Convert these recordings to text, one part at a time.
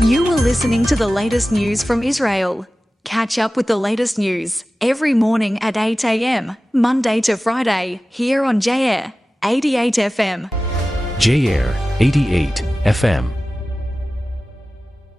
You were listening to the latest news from Israel. Catch up with the latest news every morning at 8 a.m., Monday to Friday, here on JAIR 88 FM. JAIR 88 FM.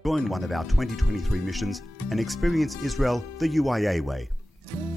Join one of our 2023 missions and experience Israel the UIA way.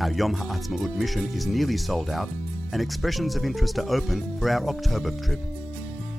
Our Yom HaAtzmaut mission is nearly sold out, and expressions of interest are open for our October trip.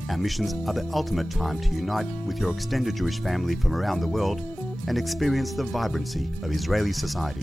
Our missions are the ultimate time to unite with your extended Jewish family from around the world and experience the vibrancy of Israeli society.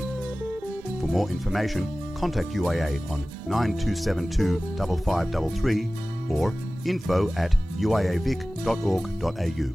For more information, contact UIA on 9272 5533 or info at uiavic.org.au.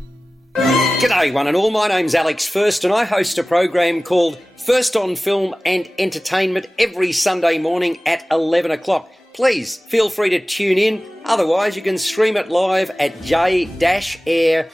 G'day, one and all. My name's Alex First, and I host a program called First on Film and Entertainment every Sunday morning at 11 o'clock. Please feel free to tune in. Otherwise, you can stream it live at j-air.com.au.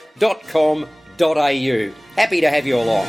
Happy to have you along.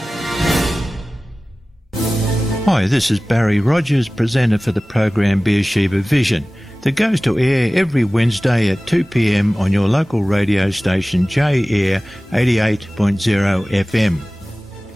Hi, this is Barry Rogers, presenter for the program Beersheba Vision that goes to air every Wednesday at 2 pm on your local radio station J Air 88.0 FM.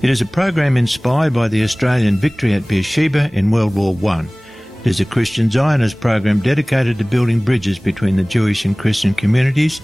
It is a program inspired by the Australian victory at Beersheba in World War One. Is a Christian Zionist program dedicated to building bridges between the Jewish and Christian communities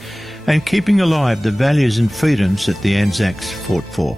and keeping alive the values and freedoms that the Anzacs fought for.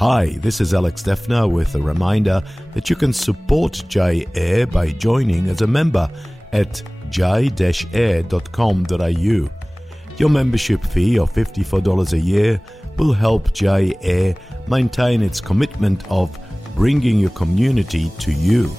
Hi, this is Alex Defner with a reminder that you can support J Air by joining as a member at j-air.com.au. Your membership fee of $54 a year will help J Air maintain its commitment of bringing your community to you.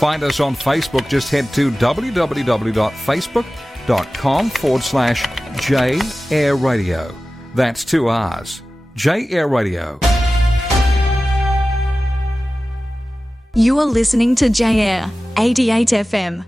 Find us on Facebook. Just head to www.facebook.com forward slash J Air Radio. That's two R's. J Air Radio. You are listening to JAIR 88 FM.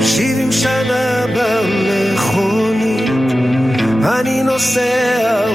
שבעים שנה במכונית, אני נוסע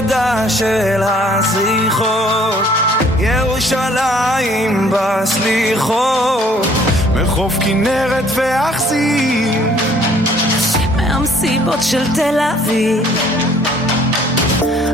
מהמצדה של הזריחות, ירושלים בסליחות, מחוף כנרת ואכסיר. מהמסיבות של תל אביב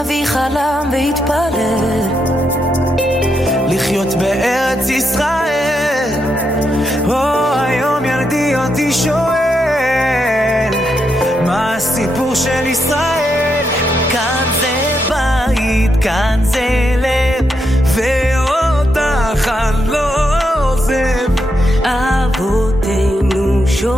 אבי חלם והתפלל לחיות בארץ ישראל. או היום ילדי אותי שואל, מה הסיפור של ישראל? כאן כאן זה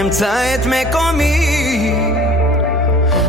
אמצא את מקומי.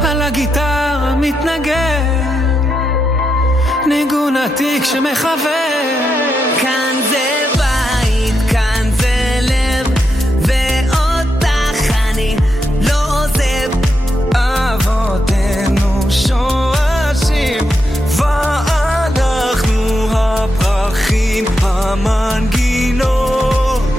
על הגיטרה מתנגן ניגון עתיק שמחבר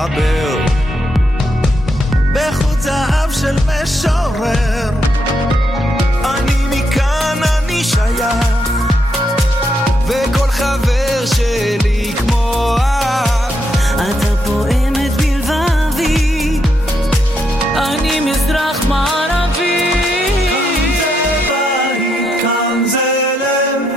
Abel.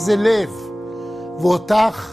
זה לב, ואותך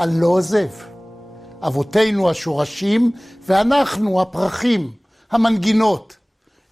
אני לא עוזב. אבותינו השורשים, ואנחנו הפרחים, המנגינות.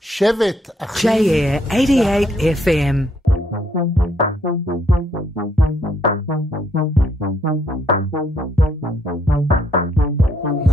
שבט אחים. JAir 88 FM.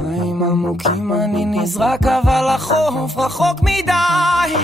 מים עמוקים אני נזרק אבל החוף רחוק מדי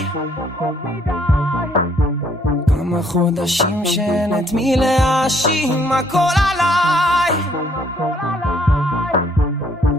כמה חודשים שאין את מי להאשים הכל עליי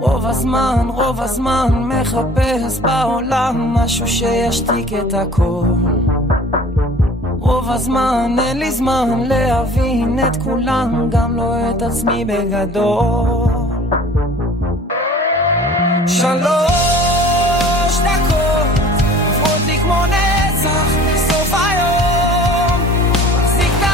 רוב הזמן, רוב הזמן מחפש בעולם משהו שישתיק את הכל רוב הזמן אין לי זמן להבין את כולם, גם לא את עצמי בגדול. שלוש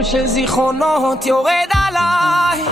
מבול של זיכרונות יורד עליי.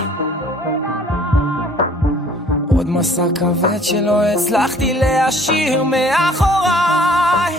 עוד מסע כבד שלא הצלחתי להשאיר מאחוריי.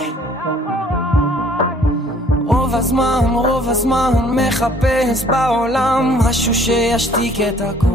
רוב הזמן, רוב הזמן מחפש בעולם משהו שישתיק את הכל.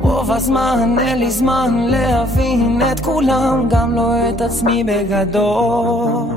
רוב הזמן אין לי זמן להבין את כולם, גם לא את עצמי בגדול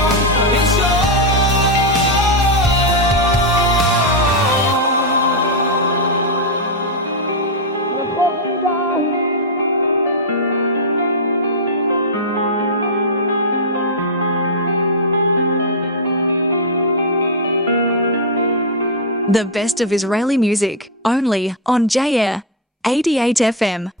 The best of Israeli music, only on JAir 88 FM.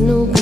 no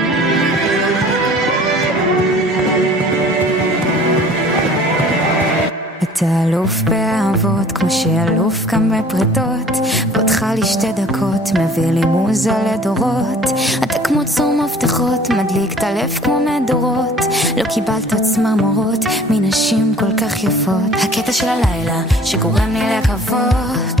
הדורות. אתה כמו צור מפתחות, מדליק את הלב כמו מדורות. לא קיבלת צמרמורות מנשים כל כך יפות. הקטע של הלילה שגורם לי לקוות,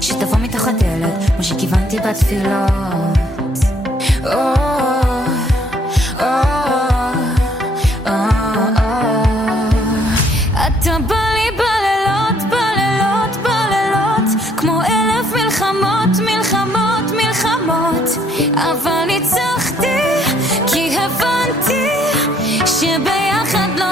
שתבוא מתוך הדלת, כמו שכיוונתי בתפילות. Oh,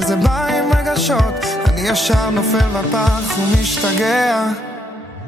כשזה בא עם רגשות, אני ישר נופל בפח ומשתגע.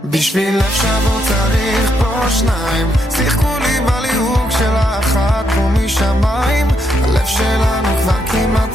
בשביל לב שבור צריך פה שניים, שיחקו לי בליהוק של האחת פה משמיים, הלב שלנו כבר כמעט...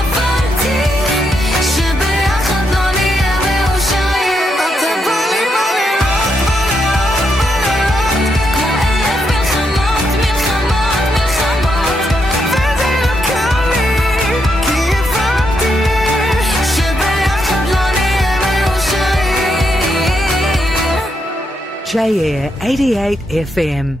FM.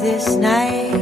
this night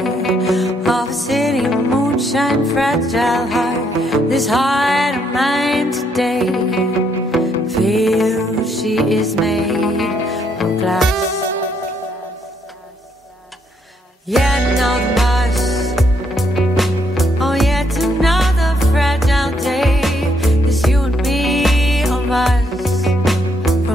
of a city of moonshine, fragile heart. This heart of mine today feels she is made.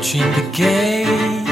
watching the gate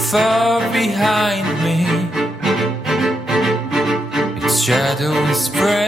far behind me. Its shadow is spread.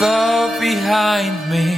Far behind me.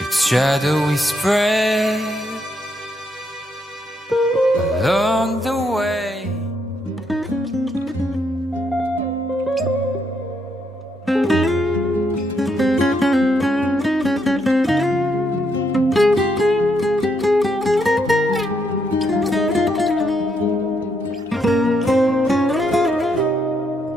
Its shadowy spread along the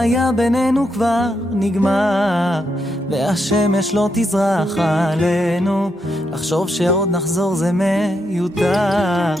שהיה בינינו כבר נגמר, והשמש לא תזרח עלינו. לחשוב שעוד נחזור זה מיותר.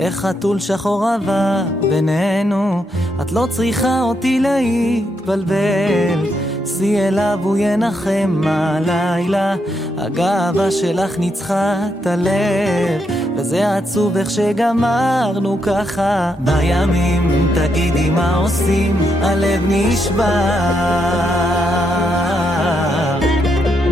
איך חתול שחור עבר בינינו, את לא צריכה אותי להתבלבל. סי אליו הוא ינחם הלילה, הגאווה שלך ניצחה את הלב, וזה עצוב איך שגמרנו ככה. בימים תגידי מה עושים, הלב נשבר.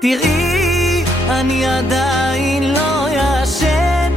תראי, אני עדיין לא ישן,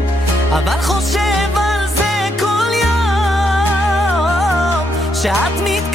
אבל חושב על זה כל יום, שאת מתקשרת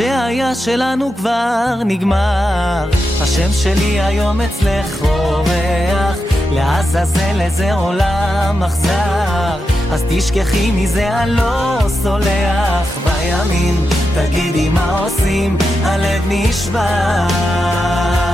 שהיה שלנו כבר נגמר. השם שלי היום אצלך אורח, לעזאזל איזה עולם אכזר. אז תשכחי מזה, אני לא סולח. בימים, תגידי מה עושים, הלב נשבר.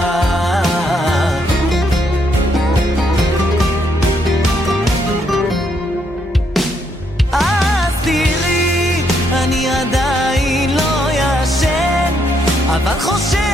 אבל חושב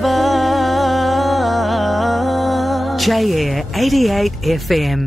נשבר. J-Air 88 FM.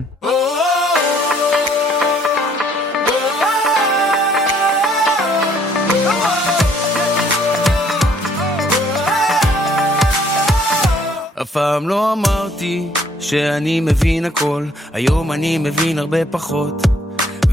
אף פעם לא אמרתי שאני מבין הכל, היום אני מבין הרבה פחות.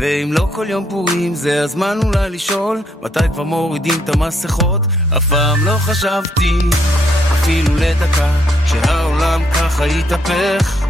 ואם לא כל יום פורים זה הזמן אולי לשאול מתי כבר מורידים את המסכות אף פעם לא חשבתי אפילו לדקה שהעולם ככה יתהפך.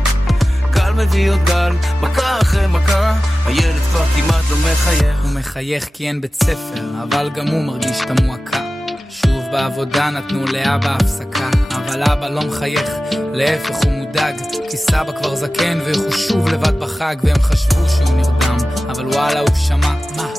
גל מביא עוד גל, מכה אחרי מכה הילד כבר כמעט לא מחייך. הוא מחייך כי אין בית ספר, אבל גם הוא מרגיש את המועקה. שוב בעבודה נתנו לאבא הפסקה, אבל אבא לא מחייך, להפך הוא מודאג, כי סבא כבר זקן והוא שוב לבד בחג, והם חשבו שהוא נרדם, אבל וואלה הוא שמע,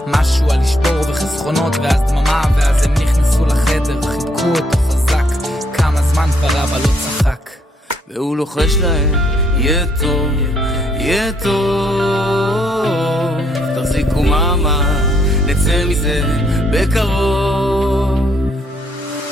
משהו על לשבור וחסכונות, ואז דממה, ואז הם נכנסו לחדר, חיבקו אותו חזק, כמה זמן כבר אבא לא צחק. והוא לוחש להם, יהיה טוב, יהיה טוב, תחזיקו מאמה, נצא מזה בקרוב.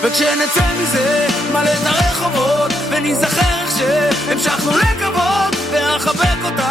וכשנצא מזה, מלא את הרחובות, וניזכר איך שהמשכנו לקוות, ואחבק אותך,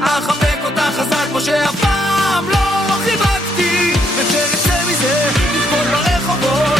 אחבק אותך חזק כמו שאף פעם לא חיבקתי. וכשנצא מזה, נרקוד ברחובות,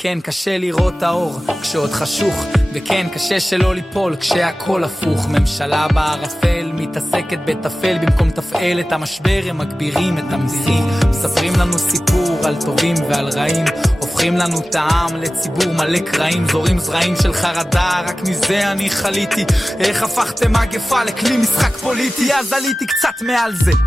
וכן, קשה לראות את האור כשעוד חשוך, וכן, קשה שלא ליפול כשהכל הפוך. ממשלה בערפל מתעסקת בטפל במקום לתפעל את המשבר, הם מגבירים את המיסים. מספרים לנו סיפור על טובים ועל רעים, הופכים לנו את העם לציבור מלא קרעים, זורים זרעים של חרדה, רק מזה אני חליתי. איך הפכתם מגפה לכלי משחק פוליטי, אז עליתי קצת מעל זה.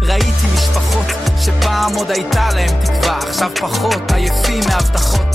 ראיתי משפחות שפעם עוד הייתה להם תקווה, עכשיו פחות, עייפים מהבטחות,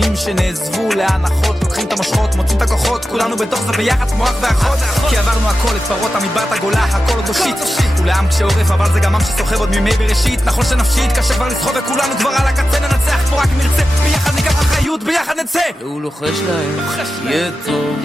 מבינים שנעזבו להנחות, לוקחים את המושכות, מוצאים את הכוחות, כולנו בתוך זה ביחד כמו אח ואחות, כי עברנו הכל, את פרות המדבר, את הגולה, הכל עוד לא שיט, ולעם כשעורף, אבל זה גם עם שסוחב עוד מימי בראשית, נכון שנפשית, קשה כבר לסחוב וכולנו כבר על הקצה, ננצח פה רק נרצה, ביחד ניקח אחריות, ביחד נצא! והוא לוחש להם, יהיה טוב,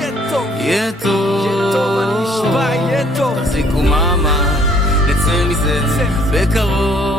יהיה טוב, תחזיקו מאמה, נצא מזה. בקרוב.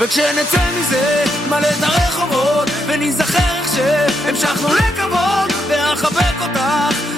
וכשנצא מזה, מלא את הרחובות, וניזכר איך שהמשכנו לקוות, ואחבק אותך,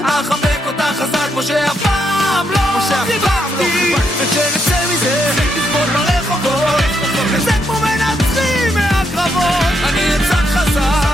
אחבק אותך חזק כמו שאף פעם לא דיברתי ושנצא מזה, נסבול ברחובות וזה כמו מנצחים מהקרבות אני אצעק חזק,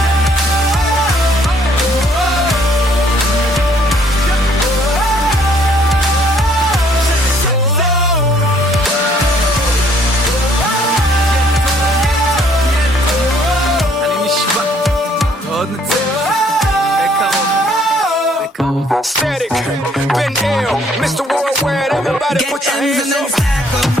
ends and then stack up.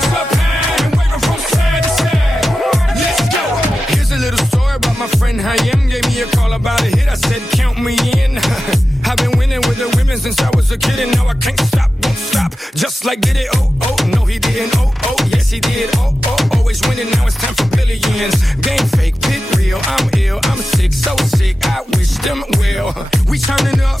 Like did it, oh, oh, no, he didn't, oh, oh, yes, he did, oh, oh, always winning, now it's time for billions. Game fake, pit real, I'm ill, I'm sick, so sick, I wish them well. We turning up,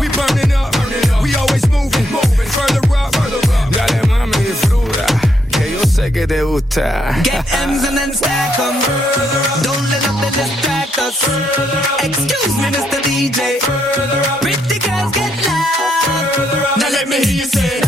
we burning up, we always moving, moving, further up, further up. Dale mami, disfruta, que yo sé que te gusta. Get M's and then stack 'em. Don't let nothing distract us. Excuse me, Mr. DJ. Pretty girls get loud. Now let me hear you say.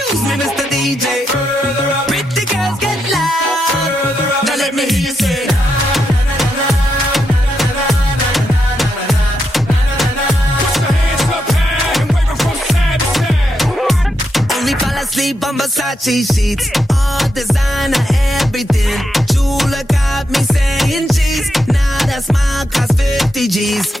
Got me saying cheese. Now that smile cost 50 G's.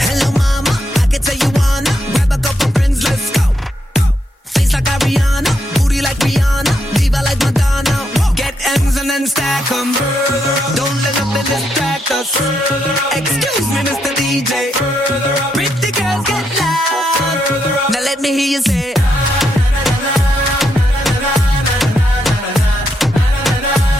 Hello, mama. I can tell you wanna grab a couple friends, let's go. Face like Ariana, booty like Rihanna, diva like Madonna. Get M's and then stack 'em. Don't let nothing distract us.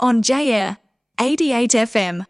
On J-Air 88 FM.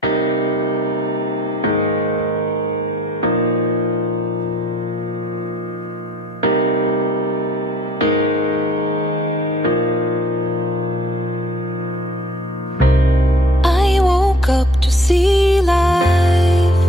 I woke up to see life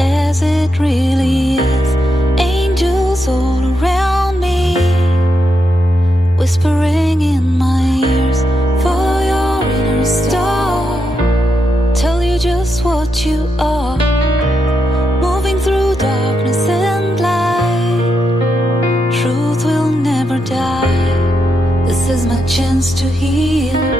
as it really is. Angels all around me, whispering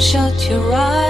shut your eyes.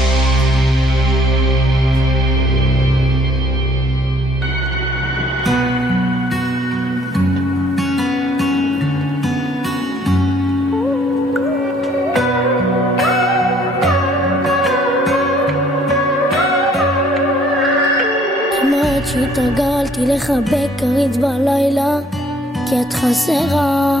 חסרה.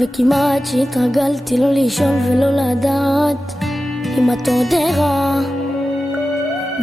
וכמעט שהתרגלתי לא לשאול ולא לדעת אם את עוד ערה.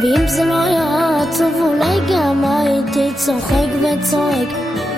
ואם זה לא היה עצוב אולי גם הייתי צוחק וצועק,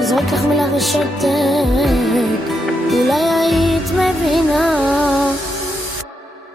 זורק לך מילה ושותק. אולי היית מבינה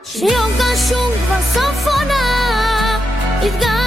שיום גשום כבר סוף עונה, התגעגעתי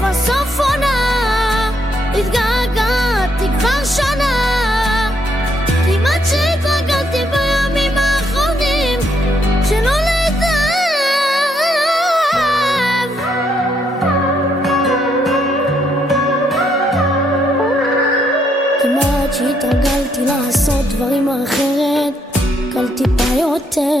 כמעט שהתרגלתי לעשות דברים אחרת, קל טיפה יותר.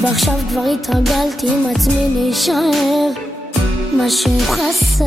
ועכשיו כבר התרגלתי עם עצמי להישאר, משהו חסר.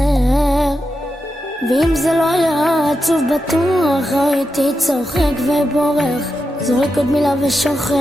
ואם זה לא היה עצוב בטוח, הייתי צוחק ובורח, זורק עוד מילה ושוכח.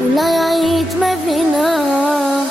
אולי היית מבינה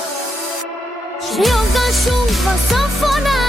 שיום גשום כבר סוף עונה,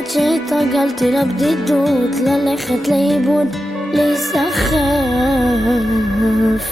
כמעט שהתרגלתי לבדידות, ללכת לאיבוד, להיסחף.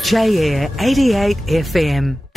JAir 88 FM.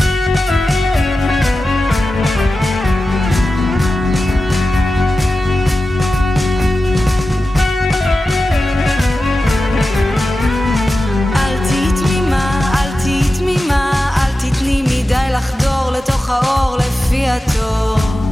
האור לפי התור.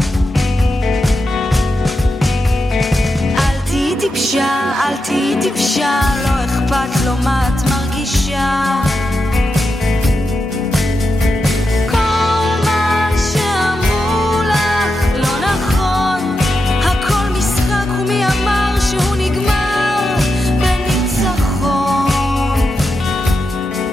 טיפשה, אל תהיי טיפשה, לא אכפת לו מה את מרגישה.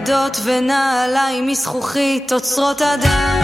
בגדות ונעליים מזכוכית אוצרות אדם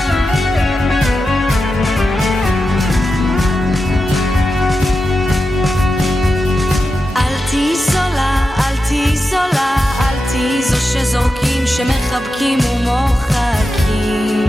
שזורקים, שמחבקים ומוחקים.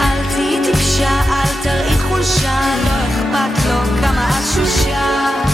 אל תהיי טיפשה, אל תראי חולשה, לא אכפת לו כמה את שושה.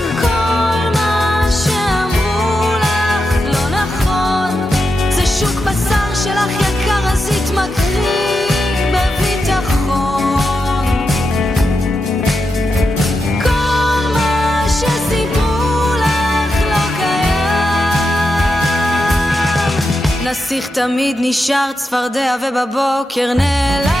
הנסיך תמיד נשאר צפרדע ובבוקר נעלם.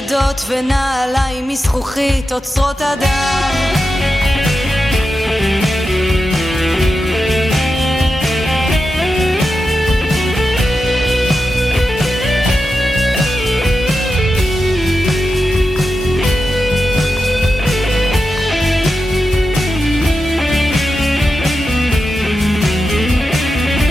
כבדות ונעליים מזכוכית עוצרות אדם.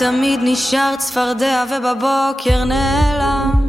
תמיד נשאר צפרדע ובבוקר נעלם.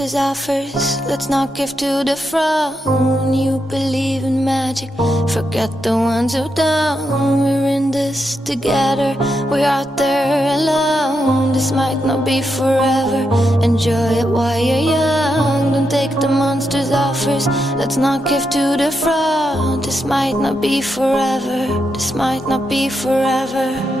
Offers. Let's not give to the throne. You believe in magic, forget the ones who don't. We're in this together, we're out there alone. This might not be forever. Enjoy it while you're young. Don't take the monster's offers. Let's not give to the fraud. This might not be forever. This might not be forever.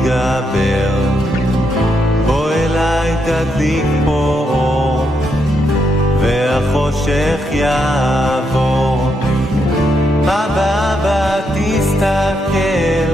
מתגבר. בוא אליי תדליק פה אור. והחושך יעבור. אבא, אבא, תסתכל,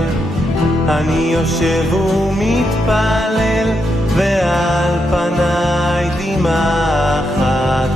אני יושב ומתפלל, ועל פניי דמעה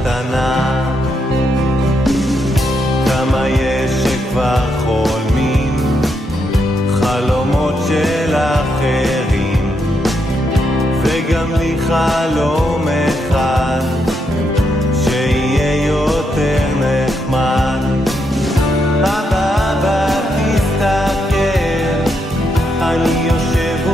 קטנה. כמה יש שכבר חולמים, חלומות של אחרים, וגם לי חלום אחד.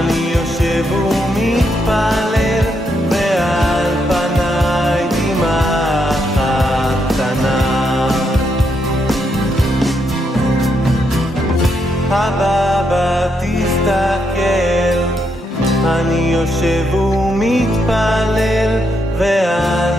אני יושב ומתפלל, ועל פניי דמעה קטנה. אבא, תסתכל, אני יושב ומתפלל, ועל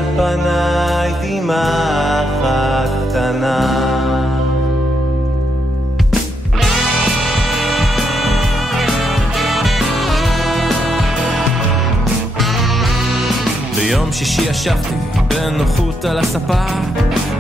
שישי ישבתי בנוחות על הספה,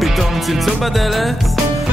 פתאום צלצול בדלת,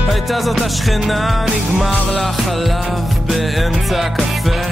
הייתה זאת השכנה, נגמר לה חלב באמצע הקפה.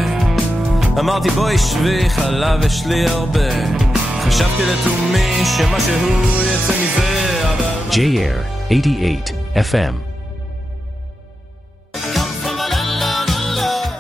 אמרתי בואי שבי, חלב יש לי הרבה. חשבתי לתומי שמשהו יצא מזה, אבל... J-Air 88 FM.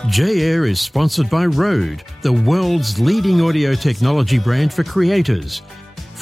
J-Air is sponsored by Rode, the world's leading audio technology brand for creators.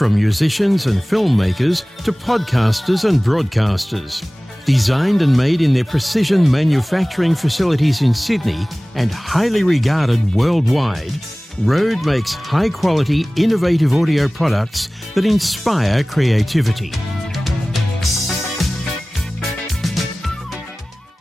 from musicians and filmmakers to podcasters and broadcasters. Designed and made in their precision manufacturing facilities in Sydney and highly regarded worldwide, Rode makes high quality, innovative audio products that inspire creativity.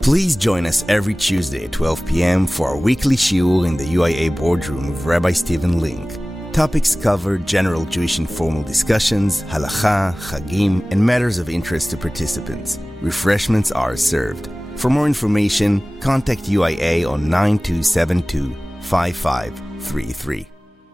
Please join us every Tuesday at 12 p.m. for our weekly shiur in the UIA boardroom with Rabbi Stephen Link. Topics cover general Jewish informal discussions, halacha, chagim, and matters of interest to participants. Refreshments are served. For more information, contact UIA on 9272 5533.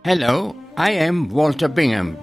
Hello, I am Walter Bingham,